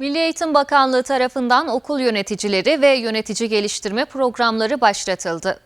Milli Eğitim Bakanlığı tarafından okul yöneticileri ve yönetici geliştirme programları başlatıldı.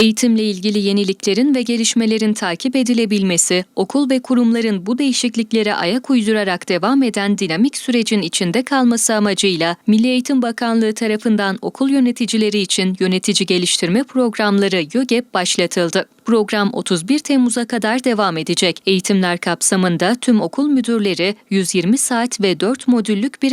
Eğitimle ilgili yeniliklerin ve gelişmelerin takip edilebilmesi, okul ve kurumların bu değişikliklere ayak uydurarak devam eden dinamik sürecin içinde kalması amacıyla Milli Eğitim Bakanlığı tarafından okul yöneticileri için yönetici geliştirme programları YÖGEP başlatıldı. Program 31 Temmuz'a kadar devam edecek. Eğitimler kapsamında tüm okul müdürleri 120 saat ve 4 modüllük bir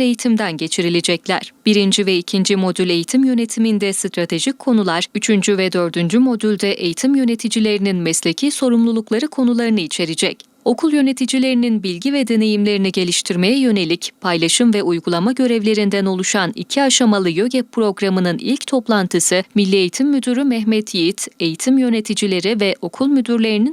eğitimden geçirilecekler. Birinci ve ikinci modül eğitim yönetiminde stratejik konular, üçüncü ve dördüncü modülde eğitim yöneticilerinin mesleki sorumlulukları konularını içerecek. Okul yöneticilerinin bilgi ve deneyimlerini geliştirmeye yönelik paylaşım ve uygulama görevlerinden oluşan iki aşamalı YÖGEP programının ilk toplantısı Milli Eğitim Müdürü Mehmet Yiğit, eğitim yöneticileri ve okul müdürlerinin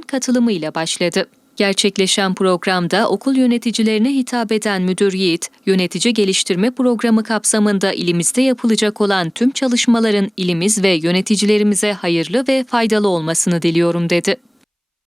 katılımıyla başladı. Gerçekleşen programda okul yöneticilerine hitap eden Müdür Yiğit, yönetici geliştirme programı kapsamında ilimizde yapılacak olan tüm çalışmaların ilimiz ve yöneticilerimize hayırlı ve faydalı olmasını diliyorum dedi.